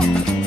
Woo!